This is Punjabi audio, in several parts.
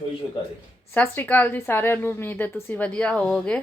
ਛੋਈ ਛੋਈ ਸਤਿ ਸ਼੍ਰੀ ਅਕਾਲ ਜੀ ਸਾਰਿਆਂ ਨੂੰ, ਉਮੀਦ ਹੈ ਤੁਸੀਂ ਵਧੀਆ ਹੋਵੋਗੇ।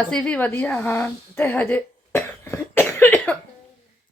ਅਸੀਂ ਵੀ ਵਧੀਆ ਹਾਂ ਤੇ ਹਜੇ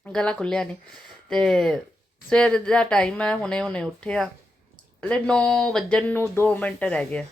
ਗਲਾ ਖੁੱਲਿਆ ਨਹੀਂ ਤੇ ਸਵੇਰ ਦਾ ਟਾਈਮ ਹੈ, ਹੁਣੇ ਹੁਣੇ ਉੱਠਿਆ। ਹਲੇ 9 ਵੱਜਣ ਨੂੰ 2 ਮਿੰਟ ਰਹਿ ਗਏ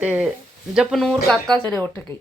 ਤੇ ਜਪਨੂਰ ਕਾਕਾ ਸਵੇਰੇ ਉੱਠ ਗਈ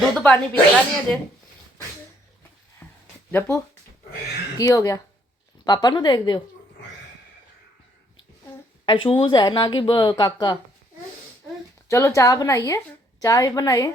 ਦੁੱਧ ਪਾਣੀ ਪੀਤਾ ਨਹੀਂ ਅਜੇ। ਜਪੂ, ਕੀ ਹੋ ਗਿਆ? ਪਾਪਾ ਨੂੰ ਦੇਖਦੇ ਹੋ? ਹੈ ਨਾ ਕਿ ਬ- ਕਾਕਾ। ਚਲੋ ਚਾਹ ਬਣਾਈਏ। ਚਾਹ ਹੀ ਬਣਾਈਏ।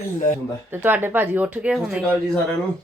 ਲੈ ਹੁੰਦਾ ਤੇ ਤੁਹਾਡੇ ਭਾਜੀ ਉੱਠ ਗਏ ਸਤਿ ਸ਼੍ਰੀ ਹੁਣੇ। ਅਕਾਲ ਜੀ ਸਾਰਿਆਂ ਨੂੰ।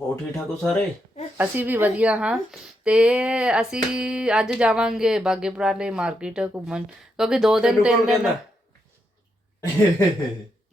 ਹੋ ਠੀਕ ਠਾਕ ਹੋ ਸਾਰੇ? ਅਸੀਂ ਵੀ ਵਧੀਆ ਹਾਂ। ਤੇ ਅਸੀਂ ਅੱਜ ਜਾਵਾਂਗੇ ਬਾਗੇ ਪੁਰਾਣੇ ਮਾਰਕੀਟ ਘੁੰਮਣ। ਕਿਉਂਕਿ ਦੋ ਦਿਨ ਤਿੰਨ ਦਿਨ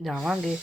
ਜਾਵਾਂਗੇ।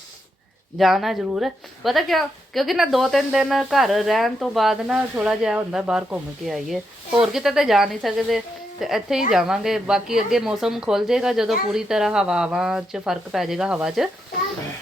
ਜਾਣਾ ਜ਼ਰੂਰ ਹੈ। ਪਤਾ ਕਿਉਂ ਕਿਉਂਕਿ ਨਾ ਦੋ ਤਿੰਨ ਦਿਨ ਘਰ ਰਹਿਣ ਤੋਂ ਬਾਅਦ ਨਾ ਥੋੜਾ ਜਿਹਾ ਹੁੰਦਾ ਬਾਹਰ ਘੁੰਮ ਕੇ ਆਈਏ। ਹੋਰ ਕਿਤੇ ਤੇ ਜਾ ਨਹੀਂ ਸਕਦੇ। ਤੇ ਇੱਥੇ ਹੀ ਜਾਵਾਂਗੇ। ਬਾਕੀ ਅੱਗੇ ਮੌਸਮ ਖੁੱਲ ਜਾਏਗਾ ਜਦੋਂ ਪੂਰੀ ਤਰ੍ਹਾਂ ਹਵਾਵਾਂ 'ਚ ਫ਼ਰਕ ਪੈ ਜਾਏਗਾ ਹਵਾ 'ਚ।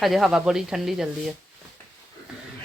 ਹਜੇ ਹਵਾ ਬੜੀ ਠੰਡੀ ਚੱਲਦੀ ਹੈ।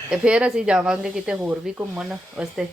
ਤੇ ਫਿਰ ਅਸੀਂ ਜਾਵਾਂਗੇ ਕਿਤੇ ਹੋਰ ਵੀ ਘੁੰਮਣ ਵਾਸਤੇ।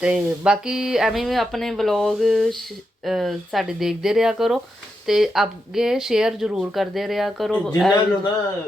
ਤੇ ਬਾਕੀ ਐਵੇਂ ਵੀ ਆਪਣੇ ਵਲੌਗ ਸਾਡੇ ਦੇਖਦੇ ਰਿਹਾ ਕਰੋ ਤੇ ਅੱਗੇ ਸ਼ੇਅਰ ਜ਼ਰੂਰ ਕਰਦੇ ਰਿਹਾ ਕਰੋ। ਜਿਨ੍ਹਾਂ ਨੂੰ ਨਾ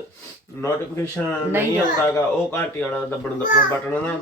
ਨੋਟੀਫਿਕੇਸ਼ਨ ਨਹੀਂ ਆਉਂਦਾਗਾ ਉਹ ਘੰਟੀ ਵਾਲਾ ਦੱਬਣ ਦਾ ਬਟਨ ਨਾ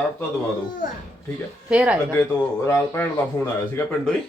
ਆਪ ਤੋਂ ਦਬਾ ਦਿਓ ਠੀਕ ਹੈ? ਫਿਰ ਆਏਗਾ। ਅੱਗੇ ਤੋਂ ਰਾਤ ਭੈਣ ਦਾ ਫੋਨ ਆਇਆ ਸੀਗਾ ਪਿੰਡੋਂ ਹੀ।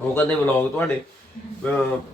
ਉਹ ਕਹਿੰਦੇ ਵਲੌਗ ਤੁਹਾਡੇ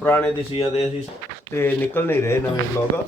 ਪੁਰਾਣੇ ਦਿਸੀਆਂ ਦੇ ਅਸੀਂ ਤੇ ਨਿਕਲ ਨਹੀਂ ਰਹੇ ਨਵੇਂ ਵਲੌਗ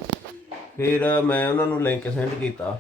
ਫਿਰ ਮੈਂ ਉਹਨਾਂ ਨੂੰ ਲਿੰਕ ਸੈਂਡ ਕੀਤਾ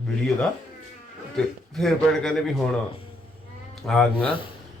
ਵੀਡੀਓ ਦਾ। ਤੇ ਫਿਰ ਭੈਣ ਕਹਿੰਦੇ ਵੀ ਹੁਣ ਆ ਗਈਆਂ।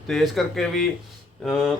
ਤੇ ਇਸ ਕਰਕੇ ਵੀ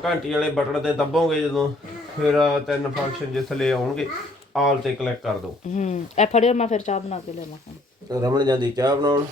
ਘੰਟੀ ਵਾਲੇ ਬਟਨ ਤੇ ਦੱਬੋਗੇ ਜਦੋਂ ਫਿਰ ਤਿੰਨ ਫੰਕਸ਼ਨ ਜਿਸ ਥੱਲੇ ਆਉਣਗੇ ਆਲ ਤੇ ਕਲਿੱਕ ਕਰ ਦਿਓ। ਹੂੰ ਇਹ ਫੜਿਓ ਮੈਂ ਫਿਰ ਚਾਹ ਬਣਾ ਕੇ ਲਿਆਵਾਂ ਰਮਣ ਜਾਂਦੀ ਚਾਹ ਬਣਾਉਣ।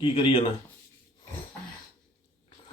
ਕੀ ਕਰੀ ਜਾਣਾ?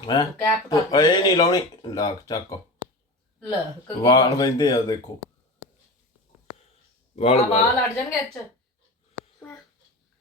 ਹੈ? ਕੈਪ ਇਹ ਨਹੀਂ ਲਾਉਣੀ। ਲਾਖ ਚੱਕ। ਲੈ ਵਾਲ ਵੈਂਦੇ ਆ ਦੇਖੋ। ਵਾਲ ਵਾਲ। ਵਾਲ ਅੜ ਜਾਣਗੇ ਇੱਚ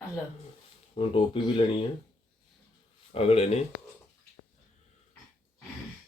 ਲੈ ਹੁਣ ਟੋਪੀ ਵੀ ਲੈਣੀ ਹੈ। ਅਗਲੇ ਨੇ।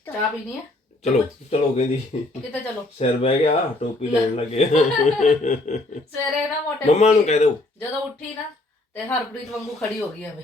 ਚਾਹ ਪੀਣੀ ਹੈ? ਚਲੋ ਚਲੋ ਕਹਿੰਦੀ ਕਿਤੇ ਚਲੋ? ਸਿਰ ਬਹਿ ਗਿਆ ਟੋਪੀ ਲੈਣ ਲੱਗੇ। ਸਵੇਰੇ ਨਾ ਮੋਟੇ ਮੰਮਾ ਨੂੰ ਕਹਿ ਦਿਓ। ਜਦੋਂ ਉੱਠੀ ਨਾ ਤੇ ਹਰਪ੍ਰੀਤ ਵਾਂਗੂ ਖੜੀ ਹੋ ਗਈ ਐਵੇਂ।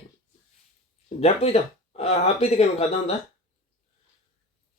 ਜੱਪੀ ਤਾਂ ਹਾਪੀ ਤੇ ਕਿਵੇਂ ਖਾਦਾ ਹੁੰਦਾ?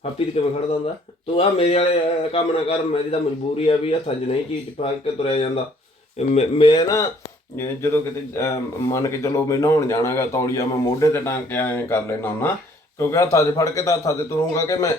ਹਾਪੀ ਤੇ ਕਿਵੇਂ ਖੜਦਾ ਹੁੰਦਾ? ਤੂੰ ਆ ਮੇਰੇ ਵਾਲੇ ਕੰਮ ਨਾ ਕਰ ਮੇਰੀ ਤਾਂ ਮਜਬੂਰੀ ਆ ਵੀ ਹੱਥਾਂ 'ਚ ਨਹੀਂ ਚੀਜ਼ ਪਾ ਕੇ ਤੁਰਿਆ ਜਾਂਦਾ। ਮੈਂ- ਨਾ ਜਦੋਂ ਕਿਤੇ ਮੰਨ ਕੇ ਚਲੋ ਮੈਂ ਨਹਾਉਣ ਜਾਣਾਗਾ ਤੌਲੀਆ ਮੈਂ ਮੋਢੇ ਤੇ ਟੰਗ ਕੇ ਐਂ ਕਰ ਲੈਣਾ ਹੁੰਦਾ ਕਿਉਂਕਿ ਹੱਥਾਂ 'ਚ ਫੜ ਕੇ ਤਾਂ ਹੱਥਾਂ 'ਤੇ ਤੁਰੂੰਗਾ ਕਿ ਮੈਂ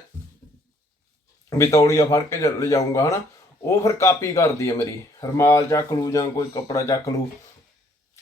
ਵੀ ਤੌਲੀਆ ਫੜ ਕੇ ਜ- ਲਿਜਾਊਂਗਾ ਹਨਾ? ਉਹ ਫਿਰ ਕਾਪੀ ਕਰਦੀ ਆ ਮੇਰੀ ਰਮਾਲ ਚੱਕ ਲੂ ਜਾਂ ਕੋਈ ਕੱਪੜਾ ਚੱਕ ਲੂ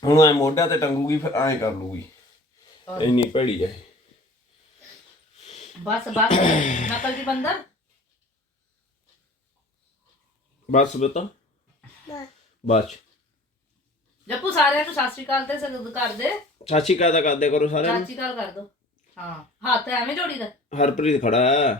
ਹੁਣ ਐ ਮੋਢਿਆਂ ਤੇ ਟੰਗੂਗੀ ਫਿਰ ਐਂ ਕਰ ਲੂਗੀ ਇੰਨੀ ਭੈੜੀ ਹੈ ਬਸ ਬਸ ਨਕਲ ਦੀ ਬੰਦਰ ਬਸ ਬਤਾ ਬਸ। ਜੱਪੂ ਸਾਰਿਆਂ ਨੂੰ ਸਤਿ ਸ਼੍ਰੀ ਅਕਾਲ ਤੇ ਸਗਦ ਕਰ ਦੇ। ਚਾਚੀ ਕਾਦਾ ਕਰਦੇ ਕਰੋ ਸਾਰਿਆਂ ਨੂੰ। ਚਾਚੀ ਕਾਲ ਕਰ ਦੋ। ਹਾਂ ਹੱਥ ਐਵੇਂ ਜੋੜੀ ਦਾ। ਹਰਪ੍ਰੀਤ ਖੜਾ ਹੈ।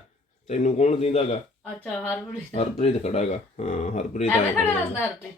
ਤੈਨੂੰ ਕੌਣ ਦਿੰਦਾਗਾ ਅੱਛਾ ਹਰਪ੍ਰੀਤ। ਹਰਪ੍ਰੀਤ ਖੜਾਗਾ ਹਾਂ ਹਰਪ੍ਰੀਤ ਐਵੇਂ ਆਇਆ ਖੜਾ ਖੜਾ ਹੁੰਦਾ ਹਰਪ੍ਰੀਤ।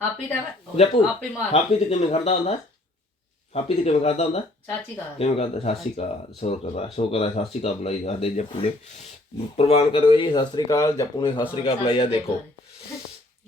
ਹਾਪੀ ਤਾਂ ਐਵੇਂ ਜੱਪੂ ਆਪੇ ਮਾਰ। ਹਾਪੀ ਤੇ ਕਿਵੇਂ ਖੜਦਾ ਹੁੰਦਾ? ਹਾਪੀ ਤੇ ਕਿਵੇਂ ਖੜਦਾ ਹੁੰਦਾ? ਚਾਚੀ ਕਾਲ ਕਿਵੇਂ ਕਰਦਾ? ਸਤਿ ਸ਼੍ਰੀ ਅਕਾਲ। ਸੋ ਕਰਦਾ ਸੋ ਕਰਦਾ ਸਤਿ ਸ਼੍ਰੀ ਅਕਾਲ ਬੁਲਾਈ ਜਾਂਦੇ ਜੱਪੂ ਨੇ ਪ੍ਰਵਾਨ ਕਰੋ ਜੀ ਸਤਿ ਸ਼੍ਰੀ ਅਕਾਲ। ਜੱਪੂ ਨੇ ਸਤਿ ਸ਼੍ਰੀ ਅਕਾਲ ਬੁਲਾਈ ਆ ਦੇਖੋ।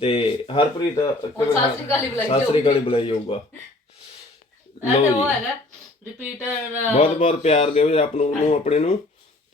ਤੇ ਹਰਪ੍ਰੀਤ ਕਿਵੇਂ ਸਤਿ ਸ਼੍ਰੀ ਅਕਾਲ ਹੀ ਬੁਲਾਈ ਸਤਿ ਸ਼੍ਰੀ ਅਕਾਲ ਹੀ ਬੁਲਾਈ ਜਾਊਗਾ। ਇਹ ਤੇ ਉਹ ਹੈਗਾ ਰਿਪੀਟਰ ਬਹੁਤ ਬਹੁਤ ਪਿਆਰ ਦਿਓ ਜਪਨੂਰ ਨੂੰ ਆਪਣੇ ਨੂੰ।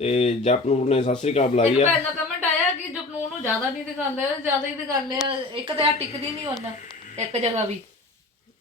ਤੇ ਜਪਨੂਰ ਨੇ ਸਤਿ ਸ੍ਰੀ ਅਕਾਲ ਬੁਲਾਈ ਆ। ਕਮੈਂਟ ਆਇਆ ਕਿ ਜਪਨੂਰ ਨੂੰ ਜ਼ਿਆਦਾ ਨਹੀਂ ਦਿਖਾਉਂਦੇ ਜ਼ਿਆਦਾ ਹੀ ਦਿਖਾਉਂਦੇ ਆ। ਇੱਕ ਤੇ ਆ ਟਿਕਦੀ ਨਹੀਂ ਹੁੰਦਾ ਇੱਕ ਜਗ੍ਹਾ ਵੀ।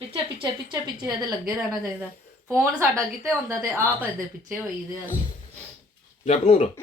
ਪਿੱਛੇ ਪਿੱਛੇ ਪਿੱਛੇ ਪਿੱਛੇ ਇਹਦੇ ਲੱਗੇ ਰਹਿਣਾ ਚਾਹੀਦਾ। ਫੋਨ ਸਾਡਾ ਕਿਤੇ ਹੁੰਦਾ ਤੇ ਆਪ ਇਹਦੇ ਪਿੱਛੇ ਹੋਈ ਦੇ ਆ। ਜਪਨੂਰ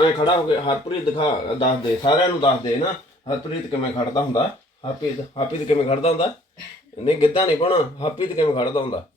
ਐ ਖੜਾ ਹੋ ਕੇ ਹਰਪ੍ਰੀਤ ਦਿਖਾ ਦੱਸ ਦੇ ਸਾਰਿਆਂ ਨੂੰ ਦੱਸ ਦੇ ਨਾ ਹਰਪ੍ਰੀਤ ਕਿਵੇਂ ਖੜਦਾ ਹੁੰਦਾ? ਹਰਪ੍ਰੀਤ ਹਰਪ੍ਰੀਤ ਕਿਵੇਂ ਖੜਦਾ ਹੁੰਦਾ? ਨਹੀਂ ਗਿੱਧਾ ਨਹੀਂ ਪਾਉਣਾ ਹਰਪ੍ਰੀਤ ਕਿਵੇਂ ਖੜਦਾ ਹੁੰਦਾ?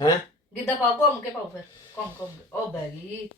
ਹੈ? ਗਿੱਧਾ ਪਾਓ ਘੁੰਮ ਕੇ ਪਾਓ ਫਿਰ ਘੁੰਮ ਘੁੰਮ ਕੇ। ਉਹ ਬਹਿ ਗਈ।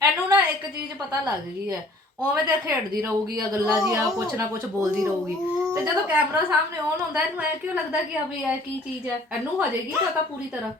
ਇਹਨੂੰ ਨਾ ਇੱਕ ਚੀਜ਼ ਪਤਾ ਲੱਗ ਗਈ ਹੈ ਉਵੇਂ ਤੇ ਖੇਡਦੀ ਰਹੂਗੀ ਆ ਗੱਲਾਂ ਜੀਆਂ ਕੁਛ ਨਾ ਕੁਛ ਬੋਲਦੀ ਰਹੂਗੀ। ਤੇ ਜਦੋਂ ਕੈਮਰਾ ਸਾਹਮਣੇ ਔਨ ਹੁੰਦਾ ਇਹਨੂੰ ਐ ਕਿਉਂ ਲੱਗਦਾ ਕਿ ਆ ਵੀ ਇਹ ਕੀ ਚੀਜ਼ ਹੈ? ਇਹਨੂੰ ਹੋ ਜਾਏਗੀ ਪਤਾ ਪੂਰੀ ਤਰ੍ਹਾਂ?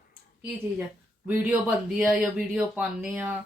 ਕੀ ਚੀਜ਼ ਹੈ? ਵੀਡੀਓ ਬਣਦੀ ਆ ਜਾਂ ਵੀਡੀਓ ਪਾਉਂਦੇ ਆ?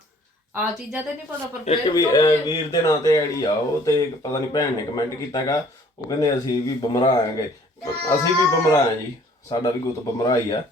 ਆ ਚੀਜ਼ਾਂ ਤੇ ਨਹੀਂ ਪਤਾ ਪਰ ਇੱਕ ਵੀ ਅਹ, ਵੀਰ ਦੇ ਨਾਂ ਤੇ ਆਈਡੀ ਆ ਉਹ ਤੇ ਇੱਕ ਪਤਾ ਨਹੀਂ ਭੈਣ ਨੇ ਕਮੈਂਟ ਕੀਤਾਗਾ ਉਹ ਕਹਿੰਦੇ ਅਸੀਂ ਵੀ ਬਮਰਾਹ ਆਂਗੇ ਅਸੀਂ ਵੀ ਬਮਰਾਹ ਆ ਜੀ ਸਾਡਾ ਵੀ ਗੋਤ ਬਮਰਾਹ ਹੀ ਆ।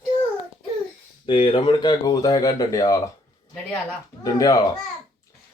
ਤੇ ਰਮਨ ਕਾ ਗੋਤ ਹੈਗਾ ਡੰਡਿਆਲ। ਡੜਿਆਲਾ ਡੰਡਿਆਲਾ।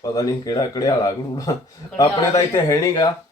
ਪਤਾ ਨਹੀਂ ਕਿਹੜਾ ਕੜਿਆਲਾ ਗਰੂੜਾ ਆਪਣੇ ਤਾਂ ਇੱਥੇ ਹੈ ਨਹੀਂਗਾ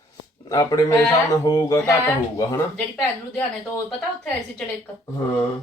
ਆਪਣੇ ਮੇਰੇ ਹਿਸਾਬ ਨਾਲ ਹੋਊਗਾ ਘੱਟ ਹੋਊਗਾ ਹਨਾ? ਜਿਹੜੀ ਭੈਣ ਨੂੰ ਲੁਧਿਆਣੇ ਤੋਂ ਪਤਾ ਉੱਥੇ ਆਏ ਸੀ ਚੜੇਕ? ਹਾਂ।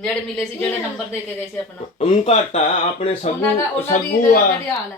ਜਿਹੜੇ ਮਿਲੇ ਸੀ ਜਿਹੜੇ ਨੰਬਰ ਦੇ ਕੇ ਗਏ ਸੀ ਆਪਣਾ। ਉਹਨੂੰ ਘੱਟ ਆ ਆਪਣੇ ਸੱਗੂ ਸੱਗੂ ਆ।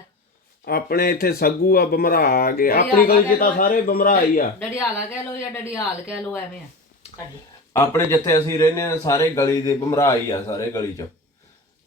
ਆਪਣੇ ਇੱਥੇ ਸੱਗੂ ਆ ਬਮਰਾ ਆ ਗਏ। ਆਪਣੀ ਗਲੀ 'ਚ ਤਾਂ ਸਾਰੇ ਬਮਰਾ ਹੀ ਆ। ਡੜਿਆਲਾ ਕਹਿ ਲੋ ਜਾਂ ਡੜਿਆਲ ਕਹਿ ਲੋ ਐਵੇਂ ਆ। ਸਾਡੀ। ਆਪਣੇ ਜਿੱਥੇ ਅਸੀਂ ਰਹਿੰਦੇ ਆ ਸਾਰੇ ਗਲੀ ਦੇ ਬਮਰਾ ਹੀ ਆ ਸਾਰੇ ਗਲੀ 'ਚ।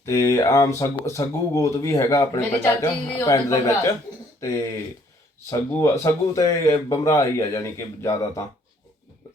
ਤੇ ਆਮ ਸੱਗੂ ਸੱਗੂ ਗੋਤ ਵੀ ਹੈਗਾ ਆਪਣੇ ਪਿੰਡਾਂ 'ਚ ਪਿੰਡ ਦੇ ਵਿੱਚ। ਤੇ ਸੱਗੂ ਸੱਗੂ ਤੇ ਬਮਰਾ ਹੀ ਆ ਯਾਨੀ ਕਿ ਜ਼ਿਆਦਾ ਤਾਂ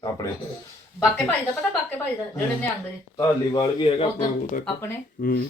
ਆਪਣੇ। ਬਾਕੇ ਭਾਈ ਦਾ ਪਤਾ ਬਾਕੇ ਭਾਈ ਦਾ ਜਿਹੜੇ ਨਿਹੰਗ ਨੇ। ਢਾਲੀਵਾਲ ਵੀ ਹੈਗਾ ਆਪਣਾ ਉਹ ਤੱਕ। ਆਪਣੇ। ਹੂੰ।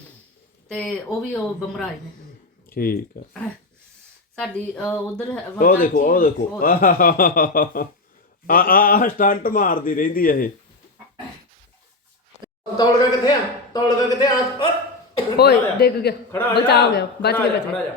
ਤੇ ਉਹ ਵੀ ਉਹ ਬਮਰਾਜ ਨੇ। ਠੀਕ ਆ। ਸਾਡੀ ਉਧਰ ਉਹ ਦੇਖੋ ਉਹ ਦੇਖੋ। ਆ ਆ ਆ ਸਟੰਟ ਮਾਰਦੀ ਰਹਿੰਦੀ ਆ ਇਹ। ਤੌਲਗਾ ਕਿੱਥੇ ਆ? ਤੌਲਗਾ ਕਿੱਥੇ ਆ? ਓਏ! ਡਿੱਗ ਗਿਆ ਖੜਾ ਹੋ ਬਚਾ ਹੋ ਜਾ, ਗਿਆ ਬਚ ਖੜਾ ਗਿਆ ਜਾ, ਬਚ ਖੜਾ ਗਿਆ ਜਾ।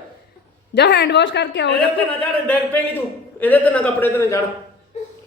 ਜਾ ਹੈਂਡ ਵਾਸ਼ ਕਰਕੇ ਆਓ ਇਹਦੇ ਤੇ ਨਾ ਚੜ ਡੈਗ ਪੈਗੀ ਤੂੰ ਇਹਦੇ ਤੇ ਨਾ ਕੱਪੜੇ ਤੇ ਨਾ ਚੜ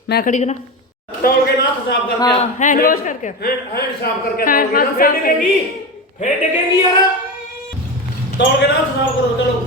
ਮੈਂ ਖੜੀ ਕਰਾਂ ਤੌਲ ਕੇ ਨਾ ਹੱਥ ਸਾਫ਼ ਕਰਕੇ ਹਾਂ ਹੈਂਡ ਵਾਸ਼ ਕਰਕੇ ਹੈਂਡ ਹੈਂਡ ਸਾਫ਼ ਕਰਕੇ ਹਾਂ, ਤੌਲ ਕੇ ਨਾ ਹੱਥ ਫੇਰ ਸਾਫ਼ ਡਿੱਗੇਗੀ ਫੇਰ ਡਿੱਗੇਗੀ ਯਾਰ ਤੌਲ ਕੇ ਨਾ ਹੱਥ ਸਾਫ਼ ਕਰੋ ਚਲੋ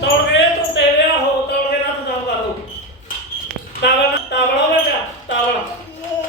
ਤੌਲ ਕੇ ਤੂੰ ਤੇੜਿਆ ਹੋ ਤੌਲ ਕੇ ਨਾ ਹੱਥ ਸਾਫ਼ ਕਰ ਲਓ ਤਾਵਲ ਤਾਵਲ ਹੋਵੇ ਪਿਆ ਤਾਵਲ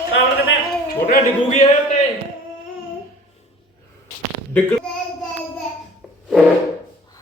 ਤਾਵਲ ਕਿਤੇ ਮੋਟਾ ਡਿੱਗੂਗੀ ਇਹ ਉੱਤੇ ਡਿੱਗ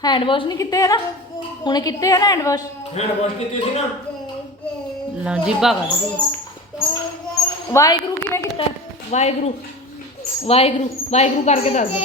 ਹੈਂਡ ਵਾਸ਼ ਨਹੀਂ ਕੀਤੇ ਨਾ ਹੁਣੇ ਕੀਤੇ ਹੈ ਨਾ ਹੈਂਡ ਵਾਸ਼ ਹੈਂਡ ਵਾਸ਼ ਕੀਤੀ ਸੀ ਨਾ? ਲਓ ਜੀਬਾ ਕੱਢ ਦੇ ਵਾਹਿਗੁਰੂ ਕਿਨੇ ਕੀਤਾ? ਵਾਹਿਗੁਰੂ। ਵਾਹਿਗੁਰੂ ਵਾਹਿਗੁਰੂ ਕਰਕੇ ਦੱਸ ਦੇ।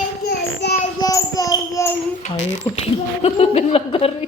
ਹਾਏ ਕੁੱਟੀ ਗੱਲਾਂ ਕਰ ਰਹੀ।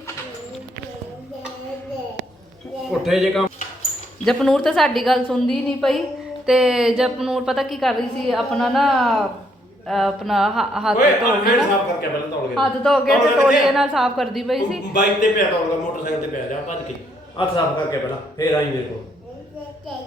ਉੱਠੇ ਜੇ ਕੰਮ। ਜਪਨੂਰ ਤਾਂ ਸਾਡੀ ਗੱਲ ਸੁਣਦੀ ਨਹੀਂ ਪਈ ਤੇ ਜਪਨੂਰ ਪਤਾ ਕੀ ਕਰ ਰਹੀ ਸੀ? ਆਪਣਾ ਨਾ ਆਪਣਾ ਹ- ਹੱਥ ਓਏ ਧੋ ਕੇ ਨਾ। ਸਾਫ਼ ਕਰਕੇ ਪਹਿਲਾਂ ਤੌਲ ਕੇ ਹੱਥ ਧੋ ਕੇ ਤੇ ਤੋਲੀਏ ਨਾਲ ਸਾਫ਼ ਕਰਦੀ ਪਈ ਸੀ। ਬਾਈਕ ਤੇ ਪਿਆ ਤੌਲਗਾ ਮੋਟਰਸਾਈਕਲ ਤੇ ਪਿਆ ਜਾ ਭੱਜ ਕੇ। ਹੱਥ ਸਾਫ਼ ਕਰਕੇ ਪਹਿਲਾਂ ਫੇਰ ਆਈ ਮੇਰੇ ਕੋਲ।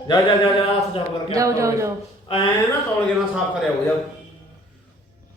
ਜਾ ਜਾ ਜਾ ਜਾ ਹੱਥ ਸਾਫ਼ ਕਰਕੇ ਜਾਓ, ਜਾਓ, ਜਾਓ। ਐ ਨਾ ਤੌਲਗੇ ਨਾਲ ਸਾਫ਼ ਕਰਿਆ ਹੋ ਜਾ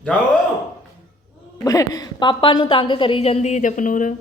ਜਾਓ। ਪਾਪਾ ਨੂੰ ਤੰਗ ਕਰੀ ਜਾਂਦੀ ਹੈ ਜਪਨੂਰ।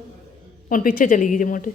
ਹੁਣ ਪਿੱਛੇ ਚਲੀ ਗਈ ਜੇ ਮੋਟੇ।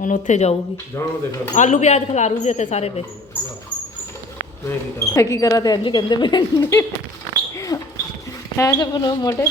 ਹੁਣ ਉੱਥੇ ਜਾਊਗੀ। ਜਾਣੋ ਦੇ ਫਿਰ। ਆਲੂ ਪਿਆਜ਼ ਖਲਾਰੂਗੀ ਉੱਥੇ ਸਾਰੇ ਪਏ। ਮੈਂ ਕੀ ਕਰਾਂ? ਮੈਂ ਕੀ ਕਰਾਂ ਤੇ ਇੰਜ ਕਹਿੰਦੇ ਪਏ ਹੈ ਜਪਨੂਰ ਮੋਟੇ।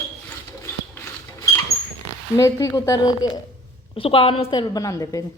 ਮੇਥੀ ਕੁਤਰ ਕੇ ਸੁਕਾਉਣ ਵਾਸਤੇ ਬਣਾਉਂਦੇ ਪਏ ਨੇ।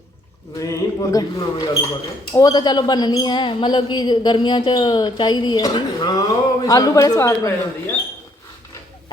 ਨਹੀਂ ਪੁਰਜੀ ਬਣਾਉਣੀ ਆਲੂ ਪਾ ਕੇ। ਉਹ ਤਾਂ ਚਲੋ ਬਣਨੀ ਹੈ ਮਤਲਬ ਕਿ ਗਰਮੀਆਂ 'ਚ ਚਾਹੀਦੀ ਹੈ ਵੀ। ਹਾਂ ਉਹ ਵੀ ਆਲੂ ਬੜੇ ਸਵਾਦ ਬਣਦੇ। ਜਾਂਦੀ ਆ।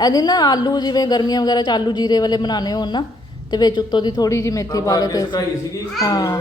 ਇਹਦੀ ਨਾ ਆਲੂ ਜਿਵੇਂ ਗਰਮੀਆਂ ਵਗੈਰਾ 'ਚ ਆਲੂ ਜੀਰੇ ਵਾਲੇ ਬਣਾਣੇ ਹੋਣ ਨਾ ਤੇ ਵਿੱਚ ਉੱਤੋਂ ਦੀ ਥੋੜੀ ਜਿਹੀ ਮੇਥੀ ਪਾ ਕੇ ਤੇ ਸਕਾਈ ਸੀਗੀ। ਹਾਂ।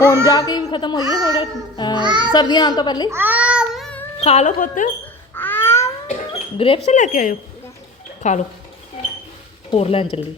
ਹੁਣ ਜਾ ਕੇ ਵੀ ਖਤਮ ਹੋਈ ਹੈ ਥੋੜਾ ਸਰਦੀਆਂ ਆਉਣ ਤੋਂ ਪਹਿਲੇ ਖਾ ਲਓ ਪੁੱਤ। ਗ੍ਰੇਪਸ ਲੈ ਕੇ ਆਇਓ। ਖਾ ਲਓ। ਹੋਰ ਲੈਣ ਚੱਲੀ।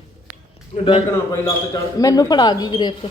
ਡੈਕਣਾ ਪਈ ਲੱਤ ਚੜ ਮੈਨੂੰ ਫੜਾ ਗਈ ਗ੍ਰੇਪਸ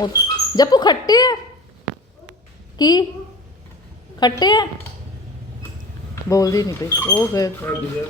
ਉਹ ਜੱਪੂ ਖੱਟੇ ਆ? ਕੀ? ਖੱਟੇ ਆ? ਬੋਲਦੀ ਨਹੀਂ ਪਈ। ਉਹ ਫਿਰ ਆ ਗਈ ਲੈ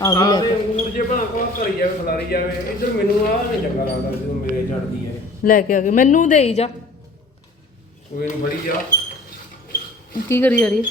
ਆਦੇ ਅੰਗੂਰ ਜੇ ਬਣਾ ਕੋ ਕਰੀ ਜਾਵੇ ਖਲਾਰੀ ਜਾਵੇ। ਇੱਧਰ ਮੈਨੂੰ ਆ ਨਹੀਂ ਚੰਗਾ ਲੱਗਦਾ ਜਦੋਂ ਮੇਰੇ ਚੜਦੀ ਹੈ। ਲੈ ਕੇ ਆ ਗਈ। ਮੈਨੂੰ ਦੇਈ ਜਾ। ਕੋਈ ਨਹੀਂ ਫੜੀ ਜਾ। ਕੀ ਕਰੀ ਜਾ ਰਹੀ ਹੈ?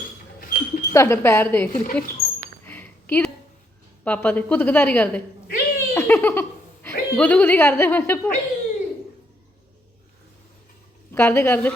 ਤੁਹਾਡਾ ਪੈਰ ਦੇਖ ਰਹੀ ਹੈ। ਪਾਪਾ ਦੇ ਕੁਦਕਦਾਰੀ ਕਰਦੇ। ਗੁਦਗੁਦੀ ਕਰਦੇ ਮੈਂ ਕਰਦੇ ਕਰਦੇ।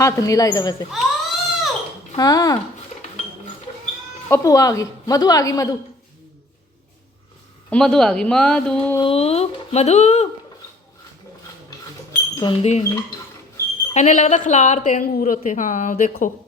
ਹੱਥ ਨਹੀਂ ਲਾਈਦਾ ਵੈਸੇ। ਹਾਂ। ਉਹ ਭੂਆ ਆ ਗਈ। ਮਧੂ ਆ ਗਈ ਮਧੂ। ਮਧੂ ਆ ਗਈ। ਮਧੂ ਮਧੂ। ਸੁਣਦੀ ਨਹੀਂ ਇਹਨੇ ਲੱਗਦਾ ਖਲਾਰ ਤੇ ਅੰਗੂਰ ਉੱਥੇ। ਹਾਂ ਦੇਖੋ।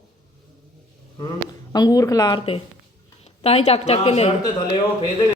ਹੂੰ। ਅੰਗੂਰ ਖਲਾਰ ਤੇ। ਤਾਂ ਹੀ ਚੱਕ ਚੱਕ ਕੇ ਲੈ ਤੇ ਥੱਲੇ ਉਹ ਫੇਦੇ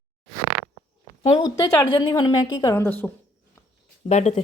ਹੁਣ ਉੱਤੇ ਚੜ ਜਾਂਦੀ ਹੁਣ ਮੈਂ ਕੀ ਕਰਾਂ ਦੱਸੋ? ਬੈੱਡ ਤੇ।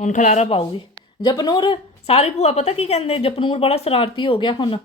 ਹੁਣ ਖਲਾਰਾ ਪਾਉਗੀ ਜਪਨੂਰ ਸਾਰੀ ਭੂਆ ਪਤਾ ਕੀ ਕਹਿੰਦੇ? ਜਪਨੂਰ ਬੜਾ ਸ਼ਰਾਰਤੀ ਹੋ ਗਿਆ ਹੁਣ।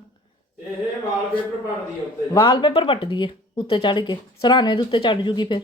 ਇਹ ਵਾਲਪੇਪਰ ਪੜਦੀ ਆ ਉੱਤੇ ਵਾਲਪੇਪਰ ਪੱਟਦੀ ਏ ਉੱਤੇ ਚੜ ਕੇ। ਸਰਾਣੇ ਦੇ ਉੱਤੇ ਚੜ ਜੂਗੀ ਫਿਰ।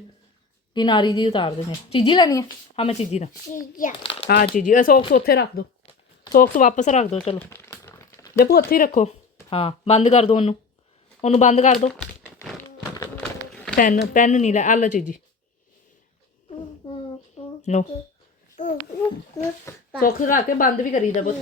ਕਿਨਾਰੀ ਦੀ ਉਤਾਰ ਦੇਣੇ ਚੀਜ਼ੀ ਲੈਣੀ ਹੈ ਹਾਂ ਮੈਂ ਚੀਜ਼ੀ ਨਾ ਹਾਂ ਚੀਜ਼ੀ। ਇਹ ਸੌਕਸ ਉੱਥੇ ਰੱਖ ਦੋ। ਸੌਕਸ ਵਾਪਸ ਰੱਖ ਦੋ ਚਲੋ। ਜਪੂ ਉੱਥੇ ਹੀ ਰੱਖੋ। ਹਾਂ ਬੰਦ ਕਰ ਦੋ ਉਹਨੂੰ। ਉਹਨੂੰ ਬੰਦ ਕਰ ਦੋ। ਪੈਨ ਪੈਨ ਨਹੀਂ ਲੈ ਆ ਲਓ ਚੀਜ਼ੀ। ਲੋ ਸੌਕਸ ਰੱਖ ਕੇ ਬੰਦ ਵੀ ਕਰੀਦਾ ਪੁੱਤ।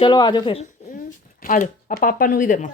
ਚਲੋ ਆ ਜਾਓ ਫਿਰ। ਆ ਜਾਓ ਆ ਪਾਪਾ ਨੂੰ ਵੀ ਦੇਵਾਂ।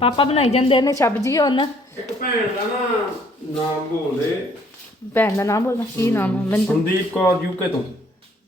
ਪਾਪਾ ਬਣਾਈ ਜਾਂਦੇ ਨੇ ਸਬਜ਼ੀ ਹੁਣ। ਇੱਕ ਭੈਣ ਦਾ ਨਾ ਨਾਮ ਬੋਲਦੇ। ਭੈਣ ਦਾ ਨਾਮ ਬੋਲਣਾ ਕੀ ਨਾਮ ਹੈ ਮੈਨੂੰ ਸੰਦੀਪ ਕੌਰ ਯੂਕੇ ਤੋਂ।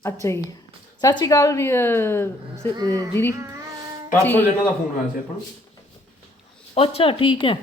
ਅੱਛਾ ਜੀ। ਸਤਿ ਸ਼੍ਰੀ ਅਕਾਲ ਵੀ, ਅਹ, ਸ- ਅਹ, ਦੀਦੀ। ਪਰਸੋਂ ਜਿਹਨਾਂ ਦਾ ਫੋਨ ਆਇਆ ਸੀ ਆਪਾਂ ਨੂੰ। ਅੱਛਾ ਠੀਕ ਹੈ।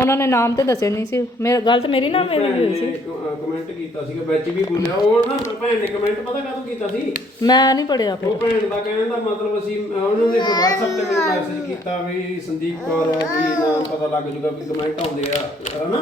ਉਹਨਾਂ ਨੇ ਨਾਮ ਤੇ ਦੱਸਿਆ ਨਹੀਂ ਸੀ। ਮੇਰੇ ਗੱਲ ਤੇ ਮੇਰੀ ਨਾ ਮੇਰੀ ਹੋਈ ਸੀ। ਕਮੈਂਟ ਕੀਤਾ ਸੀਗਾ ਵਿੱਚ ਵੀ ਬੋਲਿਆ। ਉਹ ਨਾ ਭੈਣ ਨੇ ਕਮੈਂਟ ਪਤਾ ਕਾਹਤੋਂ ਕੀਤਾ ਸੀ? ਮੈਂ ਨਹੀਂ ਪੜਿਆ ਫਿਰ। ਉਹ ਭੈਣ ਦਾ ਕਹਿਣ ਦਾ ਮਤਲਬ ਅਸੀਂ ਉਹਨਾਂ ਨੇ ਫਿਰ WhatsApp ਤੇ ਮੈਨੂੰ ਮੈਸੇਜ ਕੀਤਾ ਵੀ ਸੰਦੀਪ ਕੌਰ ਆ ਵੀ ਨਾਮ ਪਤਾ ਲੱਗ ਜੂਗਾ ਵੀ ਕਮੈਂਟ ਆਉਂਦੇ ਆ ਹਨਾ?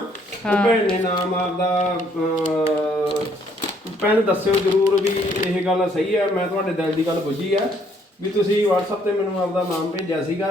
ਉਹ ਭੈਣ ਨੇ ਨਾਮ ਆਪਦਾ ਭੈਣ ਦੱਸਿਓ ਜਰੂਰ ਵੀ ਇਹ ਗੱਲ ਸਹੀ ਹੈ ਮੈਂ ਤੁਹਾਡੇ ਦਿਲ ਦੀ ਗੱਲ ਬੁੱਝੀ ਆ। ਵੀ ਤੁਸੀਂ WhatsApp ਤੇ ਮੈਨੂੰ ਆਪਦਾ ਨਾਮ ਭੇਜਿਆ ਸੀਗਾ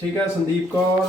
ਠੀਕ ਹੈ ਸੰਦੀਪ ਕੌਰ।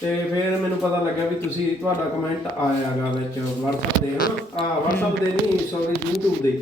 ਤੇ ਫਿਰ ਮੈਨੂੰ ਪਤਾ ਲੱਗਿਆ ਵੀ ਤੁਸੀਂ ਤੁਹਾਡਾ ਕਮੈਂਟ ਆਇਆਗਾ ਵਿੱਚ WhatsApp ਦੇ ਹਨਾ? ਆ WhatsApp ਦੇ ਨਹੀਂ ਸੌਰੀ YouTube ਦੇ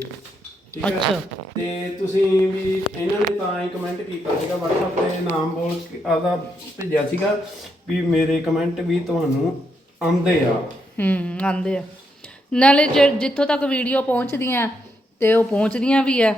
ਠੀਕ ਹੈ? ਤੇ ਤੁਸੀਂ ਵੀ ਇਹਨਾਂ ਨੇ ਤਾਂ ਹੀ ਕਮੈਂਟ ਕੀਤਾ ਸੀਗਾ WhatsApp ਤੇ ਨਾਮ ਬੋਲ ਕੇ ਆਦਾ ਭੇਜਿਆ ਸੀਗਾ ਵੀ ਮੇਰੇ ਕਮੈਂਟ ਵੀ ਤੁਹਾਨੂੰ ਆਉਂਦੇ ਆ। ਹੂੰ ਆਂਦੇ ਆ। ਨਾਲੇ ਜਿੱਥੋਂ ਤੱਕ ਵੀਡੀਓ ਪਹੁੰਚਦੀਆਂ ਤੇ ਉਹ ਪਹੁੰਚਦੀਆਂ ਵੀ ਆ।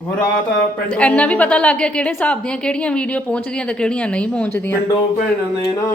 ਹੁਣ ਰਾਤ ਪਿੰਡ ਤੇ ਇੰਨਾ ਵੀ ਪਤਾ ਲੱਗ ਗਿਆ ਕਿਹੜੇ ਹਿਸਾਬ ਦੀਆਂ ਕਿਹੜੀਆਂ ਵੀਡੀਓ ਪਹੁੰਚਦੀਆਂ ਤੇ ਕਿਹੜੀਆਂ ਨਹੀਂ ਪਹੁੰਚਦੀਆਂ। ਪਿੰਡੋਂ ਭੈਣ ਨੇ ਨਾ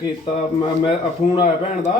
ਕੀਤਾ ਮੈਂ ਮੈਂ- ਫੋਨ ਆਇਆ ਭੈਣ ਦਾ।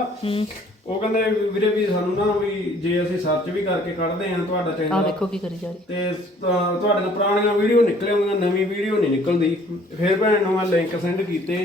ਉਹ ਕਹਿੰਦੇ ਵੀ ਵੀਰੇ ਵੀ ਸਾਨੂੰ ਨਾ ਵੀ ਜੇ ਅਸੀਂ ਸਰਚ ਵੀ ਕਰਕੇ ਕੱਢਦੇ ਆ ਤੁਹਾਡਾ ਆਹ ਚੈਨਲ ਦੇਖੋ ਕੀ ਕਰੀ ਜਾ ਰਹੀ। ਤੇ ਤਾਂ ਤੁਹਾਡੀਆਂ ਪੁਰਾਣੀਆਂ ਵੀਡੀਓ ਨਿਕਲੇ ਹੁੰਦੀਆਂ ਨਵੀਂ ਵੀਡੀਓ ਨਹੀਂ ਨਿਕਲਦੀ। ਫਿਰ ਭੈਣ ਨੂੰ ਮੈਂ ਲਿੰਕ ਸੈਂਡ ਕੀਤੇ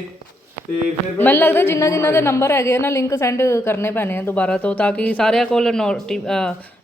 ਤੇ ਫਿਰ ਭੈਣ ਮੈਨੂੰ ਲੱਗਦਾ ਜਿੰਨਾ ਜਿੰਨਾ ਦੇ ਨੰਬਰ ਹੈਗੇ ਆ ਨਾ ਲਿੰਕ ਸੈਂਡ ਕਰਨੇ ਪੈਣੇ ਆ ਦੁਬਾਰਾ ਤੋਂ ਤਾਂ ਕਿ ਸਾਰਿਆਂ ਕੋਲ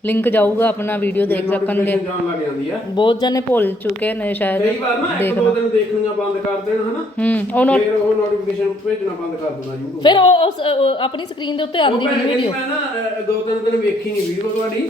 ਲਿੰਕ ਜਾਊਗਾ ਆਪਣਾ ਵੀਡੀਓ ਦੇਖ ਸਕਣਗੇ। ਜਾਣ ਲੱਗ ਜਾਂਦੀ ਆ ਬਹੁਤ ਜਣੇ ਭੁੱਲ ਚੁੱਕੇ ਨੇ ਸ਼ਾਇਦ ਕਈ ਵਾਰ ਨਾ ਇੱਕ ਦੋ ਦਿਨ ਦੇਖਣੀਆਂ ਬੰਦ ਕਰ ਦੇਣ ਹਨਾ? ਹੂੰ ਉਹ ਫਿਰ ਉਹ ਨੋਟੀਫਿਕੇਸ਼ਨ ਭੇਜਣਾ ਬੰਦ ਕਰ ਦਿੰਦਾ YouTube ਫਿਰ ਉਹ ਉਸ- ਆਪਣੀ ਸਕਰੀਨ ਦੇ ਉੱਤੇ ਆਉਂਦੀ ਭੈਣ ਕਹਿੰਦੀ ਮੈਂ ਨਾ ਦੋ ਤਿੰਨ ਦਿਨ ਵੇਖੀ ਨਹੀਂ ਵੀਡੀਓ ਤੁਹਾਡੀ।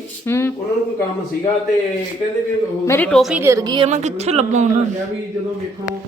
ਉਹਨਾਂ ਨੂੰ ਕੋਈ ਕੰਮ ਸੀਗਾ ਤੇ ਕਹਿੰਦੇ ਵੀ ਉਹ ਮੇਰੀ ਟੋਫੀ ਗਿਰ ਗਈ ਹੈ ਮੈਂ ਕਿੱਥੇ ਲੱਭਾਂ ਉਹਨਾਂ ਲੱਗਿਆ ਵੀ ਜਦੋਂ ਵੇਖੋ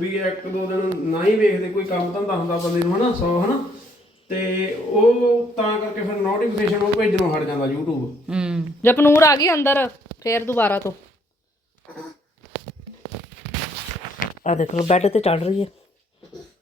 ਵੀ ਇੱਕ ਦੋ ਦਿਨ ਨਾ ਹੀ ਵੇਖਦੇ ਕੋਈ ਕੰਮ ਧੰਦਾ ਹੁੰਦਾ ਬੰਦੇ ਨੂੰ ਹਨਾ? ਸੌ ਹਨਾ? ਤੇ ਉਹ ਤਾਂ ਕਰਕੇ ਫਿਰ ਨੋਟੀਫਿਕੇਸ਼ਨ ਉਹ ਭੇਜਣੋਂ ਹਟ ਜਾਂਦਾ YouTube ਹੂੰ ਜਦ ਪਨੂਰ ਆ ਗਈ ਅੰਦਰ, ਫੇਰ ਦੁਬਾਰਾ ਤੋਂ। ਆ ਦੇਖ ਲਓ ਬੈੱਡ ਤੇ ਚੜ ਰਹੀ ਹੈ।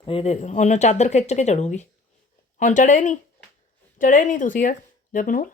ਇਹ ਦੇ ਉਹਨੂੰ ਚਾਦਰ ਖਿੱਚ ਕੇ ਚੜੂਗੀ ਹੁਣ ਚੜੇ ਨਹੀਂ ਚੜੇ ਨਹੀਂ ਤੁਸੀਂ ਆ ਜਪਨੂਰ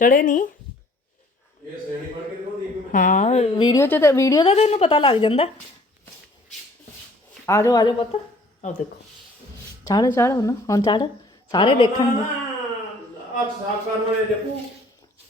ਚੜੇ ਨਹੀਂ ਇਹ ਸੇਣੀ ਬਣ ਕੇ ਦਿਖਾਉਂਦੀ ਇੱਕ ਹਾਂ ਵੀਡੀਓ 'ਚ ਵੀਡੀਓ ਦਾ ਤੈਨੂੰ ਪਤਾ ਲੱਗ ਜਾਂਦਾ। ਆ ਜਾਓ ਆ ਜਾਓ ਪੁੱਤ। ਆਹ ਦੇਖੋ। ਚੜ ਚੜ ਹੁਣ ਹੁਣ ਚੜ ਸਾਰੇ ਦੇਖਣਗੇ ਹੱਥ ਸਾਫ਼ ਕਰਨ ਵਾਲੇ ਜੱਪੂ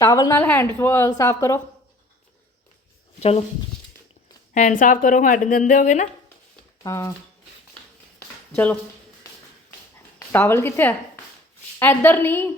ਟਾਵਲ ਨਾਲ ਹੈਂਡ ਸਾਫ਼ ਕਰੋ। ਚਲੋ ਹੈਂਡ ਸਾਫ਼ ਕਰੋ ਹੱਡ ਗੰਦੇ ਹੋ ਗਏ ਨਾ। ਹਾਂ। ਚਲੋ ਟਾਵਲ ਕਿੱਥੇ ਹੈ? ਇੱਧਰ ਨਹੀਂ।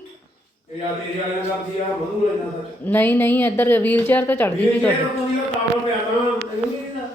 ਇਹ ਆ ਤੇਰੇ ਵਾਲਿਆਂ ਕਰਦੀ ਆ ਮਧੂ ਲੈਣਾ ਸੱਚ ਨਹੀਂ ਨਹੀਂ ਇੱਧਰ ਵੀਲ ਚੇਅਰ ਤੇ ਚੜਦੀ ਨਹੀਂ ਜਿਹੜਾ ਤੁਸੀਂ ਉਹ ਟਾਵਰ ਪਿਆ ਤਾਂ ਤੈਨੂੰ ਨਹੀਂ ਇਹਦਾ।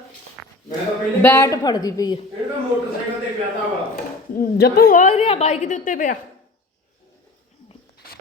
ਮੈਂ ਤਾਂ ਪਹਿਲੇ ਬੈਟ ਫੜਦੀ ਪਈ ਹੈ ਇਹ ਤਾਂ ਮੋਟਰਸਾਈਕਲ ਤੇ ਪਿਆ ਤਾ ਵਾ। ਜੱਪੂ ਹੋ ਰਿਹਾ ਬਾਈਕ ਦੇ ਉੱਤੇ ਪਿਆ।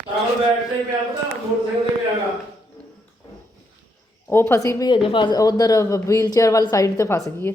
ਬੈਕ ਤੇ ਪਿਆ ਪਤਾ ਮੋਟਰਸਾਈਕਲ ਤੇ ਪਿਆਗਾ ਉਹ ਫਸੀ ਪਈ ਹੈ ਜੇ ਫਸ ਉਧਰ ਵੀਲ ਚੇਅਰ ਵਾਲੀ ਸਾਈਡ ਤੇ ਫਸ ਗਈ ਹੈ।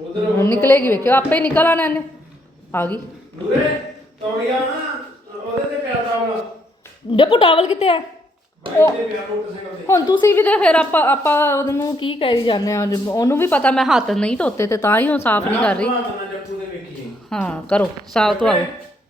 ਉਧਰ ਹੁਣ ਨਿਕਲੇਗੀ ਵੇਖਿਓ ਆਪੇ ਹੀ ਨਿਕਲ ਆਣਾ ਇਹਨੇ। ਆ ਗਈ। ਨੂਰੇ ਤੌੜੀਆ ਨਾ ਉਹਦੇ ਤੇ ਪਿਆ ਤਾ ਵਾਲਾ ਜੱਪੂ ਟਾਵਲ ਕਿੱਥੇ ਹੈ? ਪਿਆ ਮੋਟਰਸਾਈਕਲ ਤੇ। ਹੁਣ ਤੁਸੀਂ ਵੀ ਤੇ ਫਿਰ ਆਪਾਂ ਆਪਾਂ ਉਹਨੂੰ ਕੀ ਕਰੀ ਜਾਂਦੇ ਆ ਉਹਨੂੰ ਵੀ ਪਤਾ ਮੈਂ ਹੱਥ ਨਹੀਂ ਧੋਤੇ ਤੇ ਤਾਂ ਹੀ ਉਹ ਸਾਫ਼ ਨਹੀਂ ਕਰ ਰਹੀ। ਹਾਂ ਕਰੋ ਸਾਫ਼ ਧੋਆਓ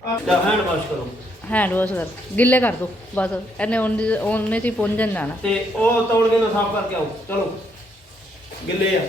ਆ ਜਾ ਹੈਂਡ ਵਾਸ਼ ਕਰੋ। ਹੈਂਡ ਵਾਸ਼ ਕਰ ਗਿੱਲੇ ਕਰ ਦੋ ਬਸ। ਇਹਨੇ ਉਹਨੇ ਹੀ ਪੁੰਝਣ ਜਾਣਾ। ਤੇ ਉਹ ਤੌੜ ਕੇ ਨਾ ਸਾਫ਼ ਕਰਕੇ ਆਓ। ਚਲੋ। ਗਿੱਲੇ ਆ।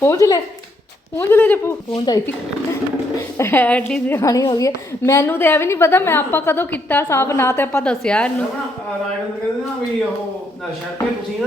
ਪਹੁੰਚ ਲੈ। ਲੈ ਜਪੂ ਪਹੁੰਚ ਆਈ ਸੀ। ਐਡੀ ਸਿਆਣੀ ਹੋ ਗਈ ਹੈ। ਮੈਨੂੰ ਤੇ ਐਵੇਂ ਨਹੀਂ ਪਤਾ ਮੈਂ ਆਪਾਂ ਕਦੋਂ ਕੀਤਾ ਸਾਫ਼ ਨਾ ਤੇ ਆਪਾਂ ਦੱਸਿਆ ਇਹਨੂੰ। ਰਾਜਵੰਦ ਕਹਿੰਦੇ ਨਾ ਵੀ ਉਹ ਨਾ ਸ਼ਰਕੇ ਤੁਸੀਂ ਨਾ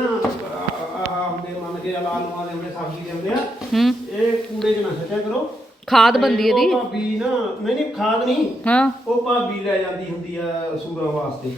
ਆਹ ਹੁੰਦੇ ਮੰਨ ਕੇ ਲਾਲ ਨੂਆਂ ਦੇ ਹੁੰਦੇ ਸਬਜ਼ੀ ਦੇ ਹੁੰਦੇ ਆ। ਹੂੰ। ਇਹ ਕੂੜੇ 'ਚ ਨਾ ਸੱਟਿਆ ਕਰੋ। ਖਾਦ ਬੰਦੀ ਤੇ ਇਹਦੀ। ਉਹ ਭਾਬੀ ਨਾ ਨਹੀਂ ਨਹੀਂ ਖਾਦ ਨਹੀਂ। ਹਾਂ। ਉਹ ਭਾਬੀ ਲੈ ਜਾਂਦੀ ਹੁੰਦੀ ਆ ਸੂਰਾਂ ਵਾਸਤੇ।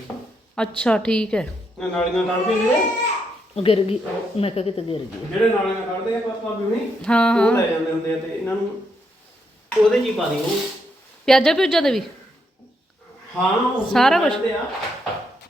ਅੱਛਾ ਠੀਕ ਹੈ ਨਾਲੀਆਂ ਕੱਢਦੇ ਜਿਹੜੇ ਉਹ ਗਿਰ ਗਈ ਮੈਂ ਕਿਹਾ ਕਿਤੇ ਗਿਰ ਗਈ। ਜਿਹੜੇ ਨਾਲੀਆਂ ਕੱਢਦੇ ਆ ਪਾ- ਭਾਬੀ ਹੁਣੀ ਹਾਂ ਉਹ ਹਾਂ ਲੈ ਜਾਂਦੇ ਹੁੰਦੇ ਆ ਤੇ ਇਹਨਾਂ ਨੂੰ ਉਹਦੇ 'ਚ ਹੀ ਪਾ ਦਿਓ। ਪਿਆਜ਼ਾ ਪਿਊਜ਼ਾ ਦੇ ਵੀ? ਹਾਂ ਉਹ ਸਾਰਾ ਕੁਛ?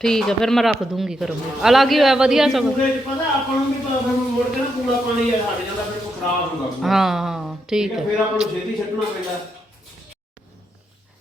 ਠੀਕ ਹੈ ਫਿਰ ਮੈਂ ਰੱਖ ਦੂੰਗੀ ਕਰੂੰਗੀ ਅਲੱਗ ਹੀ ਹੋਇਆ ਵਧੀਆ ਸਭ 'ਚ ਪਤਾ ਆਪਾਂ ਨੂੰ ਵੀ ਪਤਾ ਫਿਰ ਮੁੜ ਕੇ ਨਾ ਕੂੜਾ ਪਾਣੀ ਆ ਹਟ ਜਾਂਦਾ ਫਿਰ ਉਹ ਖਰਾਬ ਹੁੰਦਾ। ਹਾਂ ਹਾਂ ਠੀਕ ਹੈ ਫਿਰ ਆਪਾਂ ਨੂੰ ਛੇਤੀ ਛੱਡਣਾ ਪੈਂਦਾ।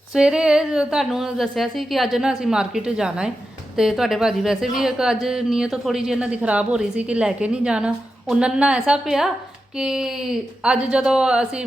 ਸਵੇਰੇ ਤੁਹਾਨੂੰ ਦੱਸਿਆ ਸੀ ਕਿ ਅੱਜ ਨਾ ਅਸੀਂ ਮਾਰਕੀਟ ਜਾਣਾ ਹੈ ਤੇ ਤੁਹਾਡੇ ਭਾਜੀ ਵੈਸੇ ਵੀ ਇੱਕ ਅੱਜ ਨੀਅਤ ਥੋੜੀ ਜਿਹੀ ਇਹਨਾਂ ਦੀ ਖਰਾਬ ਹੋ ਰਹੀ ਸੀ ਕਿ ਲੈ ਕੇ ਨਹੀਂ ਜਾਣਾ। ਉਹ ਨੰਨਾ ਐਸਾ ਪਿਆ ਕਿ ਅੱਜ ਜਦੋਂ ਅਸੀਂ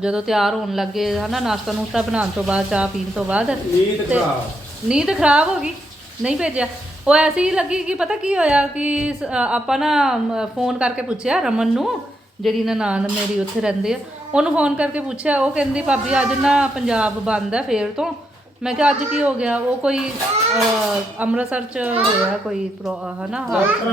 ਜਦੋਂ ਤਿਆਰ ਹੋਣ ਲੱਗੇ ਹਨਾ ਨਾਸ਼ਤਾ ਨੂਸ਼ਤਾ ਬਣਾਉਣ ਤੋਂ ਬਾਅਦ ਚਾਹ ਪੀਣ ਤੋਂ ਬਾਅਦ ਨੀਂਦ ਖਰਾਬ। ਨੀਂਦ ਖਰਾਬ ਹੋ ਗਈ। ਨਹੀਂ ਭੇਜਿਆ। ਉਹ ਐਸੀ ਹੀ ਲੱਗੀ ਕਿ ਪਤਾ ਕੀ ਹੋਇਆ ਕਿ ਆਪਾਂ ਨਾ ਫੋਨ ਕਰਕੇ ਪੁੱਛਿਆ ਰਮਨ ਨੂੰ ਜਿਹੜੀ ਨਨਾਣ ਮੇਰੀ ਉੱਥੇ ਰਹਿੰਦੇ ਆ। ਉਹਨੂੰ ਫੋਨ ਕਰਕੇ ਪੁੱਛਿਆ। ਉਹ ਕਹਿੰਦੀ ਭਾਬੀ ਅੱਜ ਨਾ ਪੰਜਾਬ ਬੰਦ ਹੈ ਫੇਰ ਤੋਂ। ਮੈਂ ਕਿਹਾ ਅੱਜ ਕੀ ਹੋ ਗਿਆ? ਉਹ ਕੋਈ ਅਹ, ਅੰਮ੍ਰਿਤਸਰ ਚ ਹੋਇਆ ਕੋਈ ਪ੍ਰੋ- ਹਨਾ? ਡਾਕਟਰ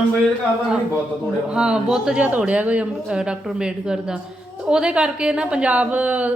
ਅੰਬੇਦਕਰ ਦਾ ਨਹੀਂ ਬਹੁਤ ਤੋੜਿਆ ਹਾਂ ਬੁੱਤ ਜਿਹਾ ਤੋੜਿਆ ਕੋਈ ਅੰਬ- ਅਹ ਡਾਕਟਰ ਅੰਬੇਡਕਰ ਦਾ। ਤੇ ਉਹਦੇ ਕਰਕੇ ਨਾ ਪੰਜਾਬ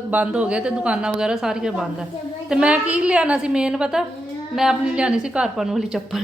ਬੰਦ ਹੋ ਗਿਆ ਤੇ ਦੁਕਾਨਾਂ ਵਗੈਰਾ ਸਾਰੀਆਂ ਬੰਦ ਆ। ਤੇ ਮੈਂ ਕੀ ਲਿਆਣਾ ਸੀ ਮੇਨ ਪਤਾ? ਮੈਂ ਆਪਣੀ ਲਿਆਣੀ ਸੀ ਘਰ ਪਾਉਣ ਵਾਲੀ ਚੱਪਲ।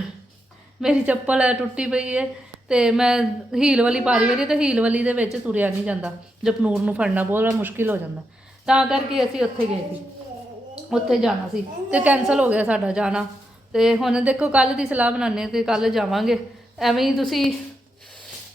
ਮੇਰੀ ਚੱਪਲ ਹੈ ਟੁੱਟੀ ਪਈ ਹੈ ਤੇ ਮੈਂ ਹੀਲ ਵਾਲੀ ਪਾ ਰਹੀ ਹਾਂ ਤੇ ਹੀਲ ਵਾਲੀ ਦੇ ਵਿੱਚ ਤੁਰਿਆ ਨਹੀਂ ਜਾਂਦਾ। ਜਪਨੂਰ ਨੂੰ ਫੜਨਾ ਬਹੁਤ ਮੁਸ਼ਕਿਲ ਹੋ ਜਾਂਦਾ। ਤਾਂ ਕਰਕੇ ਅਸੀਂ ਉੱਥੇ ਗਏ ਸੀ। ਉੱਥੇ ਜਾਣਾ ਸੀ ਤੇ ਕੈਨਸਲ ਹੋ ਗਿਆ ਸਾਡਾ ਜਾਣਾ। ਤੇ ਹੁਣ ਦੇਖੋ ਕੱਲ ਦੀ ਸਲਾਹ ਬਣਾਉਂਦੇ ਹਾਂ ਤੇ ਕੱਲ ਜਾਵਾਂਗੇ। ਐਵੇਂ ਹੀ ਤੁਸੀਂ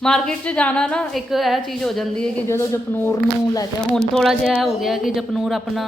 ਮਾਰਕੀਟ 'ਚ ਜਾਣਾ ਨਾ, ਇੱਕ ਇਹ ਚੀਜ਼ ਹੋ ਜਾਂਦੀ ਹੈ ਕਿ ਜਦੋਂ ਜਪਨੂਰ ਨੂੰ ਲੈ ਕੇ ਹੁਣ ਥੋੜਾ ਜਿਹਾ ਇਹ ਹੋ ਗਿਆ ਕਿ ਜਪਨੂਰ ਆਪਣਾ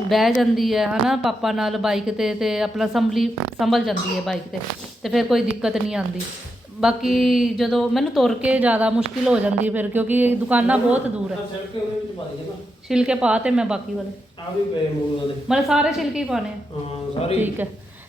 ਬਹਿ ਜਾਂਦੀ ਹੈ, ਹਨਾ, ਪਾਪਾ ਨਾਲ ਬਾਈਕ ਤੇ ਤੇ ਆਪਣਾ ਸੰਭਲੀ, ਸੰਭਲ ਜਾਂਦੀ ਹੈ ਬਾਈਕ ਤੇ ਤੇ ਫਿਰ ਕੋਈ ਦਿੱਕਤ ਨਹੀਂ ਆਉਂਦੀ। ਬਾਕੀ ਜਦੋਂ ਮੈਨੂੰ ਤੁਰ ਕੇ ਜ਼ਿਆਦਾ ਮੁਸ਼ਕਿਲ ਹੋ ਜਾਂਦੀ ਫਿਰ, ਕਿਉਂਕਿ ਦੁਕਾਨਾਂ ਬਹੁਤ ਦੂਰ ਹੈ। ਛਿਲਕੇ ਪਾ ਤੇ ਮੈਂ ਬਾਕੀ ਵਾਲੇ ਆ ਵੀ ਪਏ ਮੂਲਾਂ ਦੇ ਮਤਲਬ ਸਾਰੇ ਛਿਲਕੇ ਹੀ ਪਾਣੇ ਆ ਹਾਂ ਸਾਰੀ ਠੀਕ ਹੈ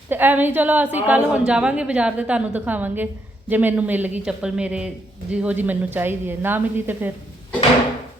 ਤੇ ਐਵੇਂ ਹੀ ਚਲੋ ਅਸੀਂ ਕੱਲ ਹੁਣ ਜਾਵਾਂਗੇ ਬਾਜ਼ਾਰ ਤੇ ਤੁਹਾਨੂੰ ਦਿਖਾਵਾਂਗੇ ਜੇ ਮੈਨੂੰ ਮਿਲ ਗਈ ਚੱਪਲ ਮੇਰੇ ਜਿਹੋ ਜੀ ਮੈਨੂੰ ਚਾਹੀਦੀ ਹੈ ਨਾ ਮਿਲੀ ਤੇ ਫਿਰ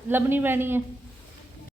ਲੱਭਣੀ ਪੈਣੀ ਹੈ